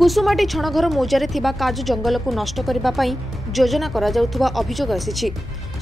কুসুমাটি ଛଣଘର ମୌଜାରେ ଥିବା କାଜୁ ଜଙ୍ଗଲକୁ ନଷ୍ଟ କରିବା ପାଇଁ ଯୋଜନା କରାଯାଉଥିବା ଅଭିଯୋଗ ଆସିଛି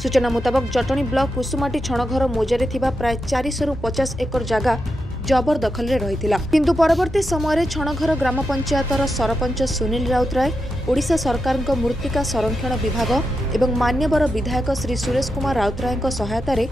ସୂଚନା ମୁତାବକ ଜଟଣୀ ବ୍ଲକ କୁସୁମାଟି ଛଣଘର ମୌଜାରେ ଥିବା ପ୍ରାୟ ଚାରିଶହରୁ ପଚାଶ ଏକର ଜାଗା ଜବରଦଖଲରେ ରହିଥିଲା କିନ୍ତୁ ପରବର୍ତ୍ତୀ ସମୟରେ ଛଣଘର ଗ୍ରାମ ପଞ୍ଚାୟତର ସରପଞ୍ଚ ସୁନୀଲ ରାଉତରାୟ ଓଡ଼ିଶା ସରକାରଙ୍କ ମୃତ୍ତିକା ସଂରକ୍ଷଣ ବିଭାଗ ଏବଂ ମାନ୍ୟବର ବିଧାୟକ ଶ୍ରୀ ସୁରେଶ କୁମାର ରାଉତରାୟଙ୍କ ସହାୟତାରେ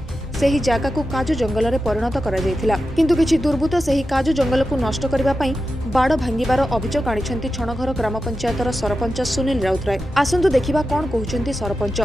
ସେହି ଜାଗାକୁ କାଜୁ ଜଙ୍ଗଲରେ ପରିଣତ କରାଯାଇଥିଲା କିନ୍ତୁ କିଛି ଦୁର୍ବୃତ୍ତ ସେହି କାଜୁ ଜଙ୍ଗଲକୁ ନଷ୍ଟ କରିବା ପାଇଁ ବାଡ଼ ଭାଙ୍ଗିବାର ଅଭିଯୋଗ ଆଣିଛନ୍ତି ଛଣଘର ଗ୍ରାମ ପଞ୍ଚାୟତର ସରପଞ୍ଚ ସୁନୀଲ ରାଉତରାୟ ଆସନ୍ତୁ ଦେଖିବା କ'ଣ କହୁଛନ୍ତି ସରପଞ୍ଚ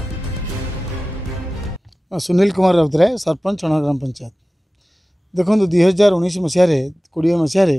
ସୁନୀଲ କୁମାର ରାଉତରାୟ ସରପଞ୍ଚ ଛଣଘର ଗ୍ରାମ ପଞ୍ଚାୟତ ଦେଖନ୍ତୁ ଦୁଇ ହଜାର ଉଣେଇଶ ମସିହାରେ କୋଡ଼ିଏ ମସିହାରେ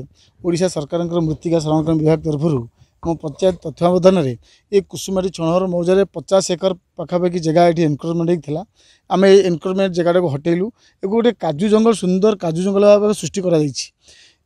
ଓଡ଼ିଶା ସରକାରଙ୍କର ମୃତ୍ତିକା ସଂରକ୍ଷଣ ବିଭାଗ ତରଫରୁ ଆମ ପଞ୍ଚାୟତ ତତ୍ତ୍ୱାବଧାନରେ ଏ କୁସୁମାରୀ ଛଣହର ମୌଜାରେ ପଚାଶ ଏକର ପାଖାପାଖି ଜାଗା ଏଠି ଏନକ୍ରୋଚମେଣ୍ଟ ହେଇଥିଲା ଆମେ ଏଇ ଏନକ୍ରୋଚମେଣ୍ଟ ଜାଗାଟାକୁ ହଟେଇଲୁ ଏକୁ ଗୋଟେ କାଜୁ ଜଙ୍ଗଲ ସୁନ୍ଦର କାଜୁ ଜଙ୍ଗଲ ଭାବେ ସୃଷ୍ଟି କରାଯାଇଛି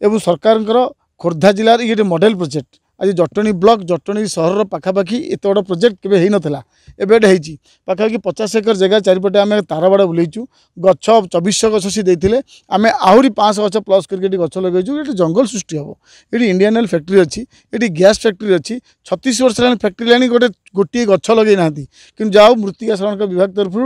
ଏବଂ ସରକାରଙ୍କର ଖୋର୍ଦ୍ଧା ଜିଲ୍ଲାରେ ଇଏ ଗୋଟେ ମଡ଼େଲ ପ୍ରୋଜେକ୍ଟ আজি ଜଟଣୀ ବ୍ଲକ ଜଟଣୀ ସହରର ପାଖାପାଖି ଏତେ ବଡ଼ ପ୍ରୋଜେକ୍ଟ କେବେ ହୋଇନଥିଲା ଏବେ ଏଇଟା ହେଇଛି ପାଖାପାଖି ପଚାଶ ଏକର ଜାଗା ଚାରିପଟେ ଆମେ ତାରବାଡ଼ ବୁଲେଇଛୁ ଗଛ ଚବିଶଶହ ଗଛ ସେ ଦେଇଥିଲେ ଆମେ ଆହୁରି ପାଞ୍ଚଶହ ଗଛ ପ୍ଲସ୍ କରିକି ଏଠି ଗଛ ଲଗେଇଛୁ ଏଠି ଜଙ୍ଗଲ ସୃଷ୍ଟି ହେବ ଏଠି ଇଣ୍ଡିଆନ୍ ଅଏଲ୍ ଫ୍ୟାକ୍ଟ୍ରି ଅଛି ଏଠି ଗ୍ୟାସ୍ ଫ୍ୟାକ୍ଟ୍ରି ଅଛି ଛତିଶ ବର୍ଷ ହେଲାଣି ଫ୍ୟାକ୍ଟ୍ରି ହେଲାଣି ଗୋଟେ ଗୋଟିଏ ଗଛ ଲଗେଇ ନାହାନ୍ତି କିନ୍ତୁ ଯାହା ମୃତ୍ତିକା ସଂରକ୍ଷଣ ବିଭାଗ ତରଫରୁ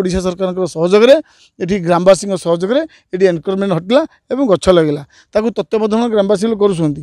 ଓଡ଼ିଶା ସରକାରଙ୍କ ସହଯୋଗରେ ଏଠି ଗ୍ରାମବାସୀଙ୍କ ସହଯୋଗରେ ଏଠି ଏନକ୍ରୋଚମେଣ୍ଟ ହଟିଲା ଏବଂ ଗଛ ଲଗିଲା ତାକୁ ତତ୍ତ୍ୱାବଧାନ ଗ୍ରାମବାସୀ କରୁଛନ୍ତି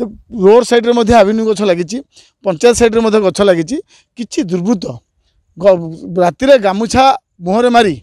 ରୋଡ଼ ସାଇଡ଼୍ରେ ମଧ୍ୟ ଆଭିନ୍ୟୁ ଗଛ ଲାଗିଛି ପଞ୍ଚାୟତ ସାଇଡ଼୍ରେ ମଧ୍ୟ ଗଛ ଲାଗିଛି କିଛି ଦୁର୍ବୃତ୍ତ ରାତିରେ ଗାମୁଛା ମୁହଁରେ ମାରି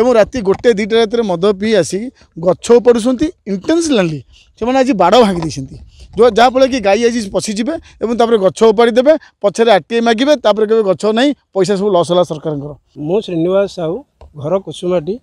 ଏବଂ ରାତି ଗୋଟେ ଦୁଇଟା ରାତିରେ ମଦ ପିଇ ଆସି ଗଛ ପଡ଼ୁଛନ୍ତି ଇଣ୍ଟେନ୍ସନାଲି ସେମାନେ ଆଜି ବାଡ଼ ଭାଙ୍ଗି ଦେଇଛନ୍ତି ଯେଉଁ ଯାହାଫଳରେ କି ଗାଈ ଆଜି ପଶିଯିବେ ଏବଂ ତାପରେ ଗଛ ଉପାଡ଼ି ଦେବେ ପଛରେ ଆର୍ ଟି ଆଇ ମାଗିବେ ତାପରେ କେବେ ଗଛ ନାହିଁ ପଇସା ସବୁ ଲସ୍ ହେଲା ସରକାରଙ୍କର ମୁଁ ଶ୍ରୀନିବାସ ସାହୁ ଘର କୁସୁମାଟି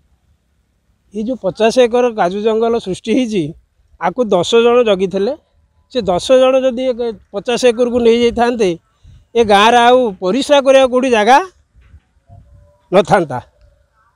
ଏଇ ଯେଉଁ ପଚାଶ ଏକର କାଜୁ ଜଙ୍ଗଲ ସୃଷ୍ଟି ହେଇଛି ଆକୁ ଦଶ ଜଣ ଜଗିଥିଲେ ସେ ଦଶ ଜଣ ଯଦି ପଚାଶ ଏକରକୁ ନେଇଯାଇଥାନ୍ତେ ଏ ଗାଁରେ ଆଉ ପରିସ୍ରା କରିବାକୁ କେଉଁଠି ଜାଗା ନଥାନ୍ତା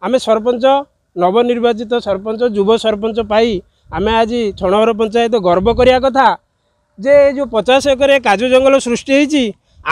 ଆମେ ସରପଞ୍ଚ ନବନିର୍ବାଚିତ ସରପଞ୍ଚ ଯୁବ ସରପଞ୍ଚ ପାଇ ଆମେ ଆଜି ଛଣହର ପଞ୍ଚାୟତ ଗର୍ବ କରିବା କଥା ଯେ ଏ ଯେଉଁ ପଚାଶ ଏକରରେ କାଜୁ ଜଙ୍ଗଲ ସୃଷ୍ଟି ହେଇଛି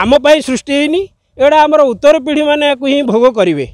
ଆମ ପାଇଁ ସୃଷ୍ଟି ହେଇନି ଏଗୁଡ଼ା ଆମର ଉତ୍ତର ପିଢ଼ିମାନେ ୟାକୁ ହିଁ ଭୋଗ କରିବେ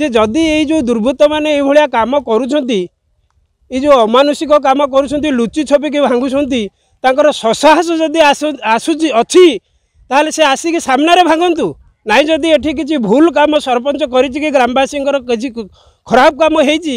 ଯେ ଯଦି ଏଇ ଯେଉଁ ଦୁର୍ବୃତ୍ତମାନେ ଏଇଭଳିଆ କାମ କରୁଛନ୍ତି ଏଇ ଯେଉଁ ଅମାନୁଷିକ କାମ କରୁଛନ୍ତି ଲୁଚି ଛପିକି ଭାଙ୍ଗୁଛନ୍ତି ତାଙ୍କର ସସାହସ ଯଦି ଆସୁଛି ଅଛି ତାହେଲେ ସେ ଆସିକି ସାମ୍ନାରେ ଭାଙ୍ଗନ୍ତୁ ନାହିଁ ଯଦି ଏଠି କିଛି ଭୁଲ କାମ ସରପଞ୍ଚ କରିଛି କି ଗ୍ରାମବାସୀଙ୍କର କିଛି ଖରାପ କାମ ହେଇଛି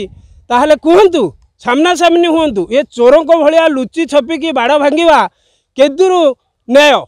ତାହେଲେ କୁହନ୍ତୁ ସାମ୍ନାସାମ୍ନି ହୁଅନ୍ତୁ ଏ ଚୋରଙ୍କ ଭଳିଆ ଲୁଚି ଛପିକି ବାଡ଼ ଭାଙ୍ଗିବା କେଦୁରୁ ନ୍ୟାୟ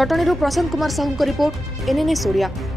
ଜଟଣୀରୁ ପ୍ରଶାନ୍ତ କୁମାର ସାହୁଙ୍କ ରିପୋର୍ଟ ଏନ୍ଏନ୍ଏସ୍ ଓଡ଼ିଆ